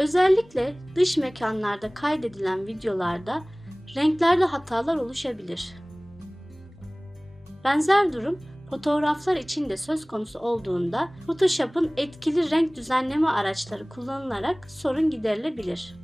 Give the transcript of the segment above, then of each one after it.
Özellikle dış mekanlarda kaydedilen videolarda renklerde hatalar oluşabilir. Benzer durum fotoğraflar için de söz konusu olduğunda Photoshop'un etkili renk düzenleme araçları kullanılarak sorun giderilebilir.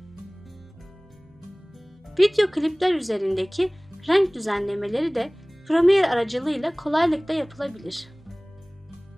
Video klipler üzerindeki renk düzenlemeleri de Premiere aracılığıyla kolaylıkla yapılabilir.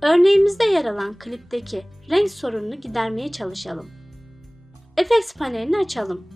Örneğimizde yer alan klipteki renk sorununu gidermeye çalışalım. Effects panelini açalım.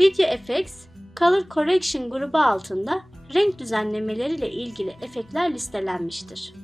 Video Effects, Color Correction grubu altında renk düzenlemeleriyle ilgili efektler listelenmiştir.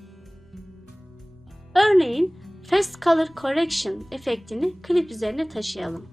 Örneğin Fast Color Correction efektini klip üzerine taşıyalım.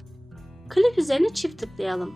Klip üzerine çift tıklayalım.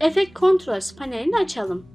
Effect Controls panelini açalım.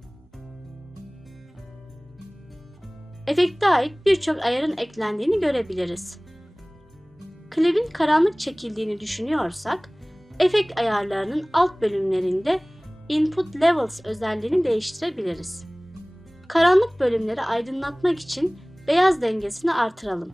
Efekte ait birçok ayarın eklendiğini görebiliriz. Klibin karanlık çekildiğini düşünüyorsak, efekt ayarlarının alt bölümlerinde Input Levels özelliğini değiştirebiliriz. Karanlık bölümleri aydınlatmak için beyaz dengesini artıralım.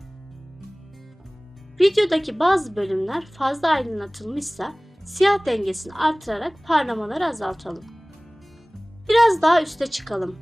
Videodaki bazı bölümler fazla aydınlatılmışsa siyah dengesini artırarak parlamaları azaltalım. Biraz daha üste çıkalım.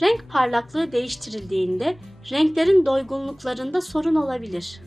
Renk parlaklığı değiştirildiğinde renklerin doygunluklarında sorun olabilir.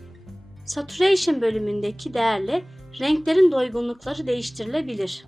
Saturation bölümündeki değerle renklerin doygunlukları değiştirilebilir.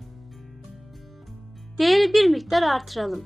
Değeri bir miktar artıralım.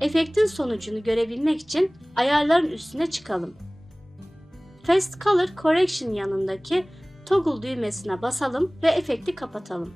Efektin sonucunu görebilmek için ayarların üstüne çıkalım. Fast Color Correction yanındaki toggle düğmesine basalım ve efekti kapatalım.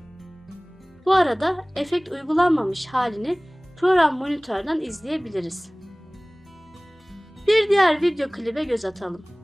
Bu arada efekt uygulanmamış halini program monitörden izleyebiliriz. Bir diğer video klibe göz atalım.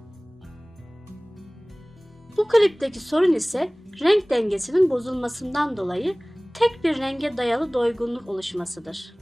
Bu klipteki sorun ise renk dengesinin bozulmasından dolayı tek bir renge dayalı doygunluk oluşmasıdır.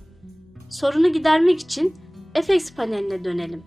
Sorunu gidermek için Effects paneline dönelim.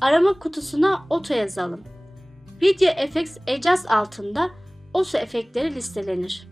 Arama kutusuna Auto yazalım. Video Effects Adjust altında Auto efektleri listelenir.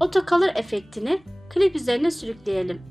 Auto Color efektini klip üzerine sürükleyelim.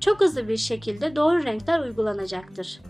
Çok hızlı bir şekilde doğru renkler uygulanacaktır.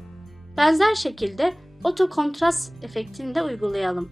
Benzer şekilde Auto Kontrast efektini de uygulayalım.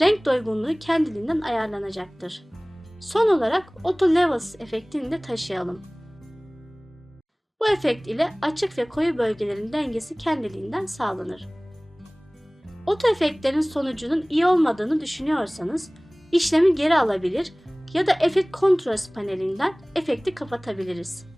renk doygunluğu kendiliğinden ayarlanacaktır. Son olarak Auto Levels efektini de taşıyalım. Bu efekt ile açık ve koyu bölgelerin dengesi kendiliğinden sağlanır. Auto efektlerin sonucunun iyi olmadığını düşünüyorsanız işlemi geri alabilir ya da Effect Controls panelinden efekti kapatabiliriz.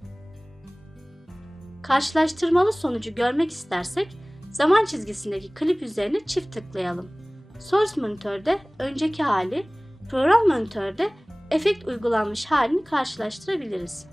Karşılaştırmalı sonucu görmek istersek zaman çizgisindeki klip üzerine çift tıklayalım. Source monitörde önceki hali, program monitörde efekt uygulanmış halini karşılaştırabiliriz.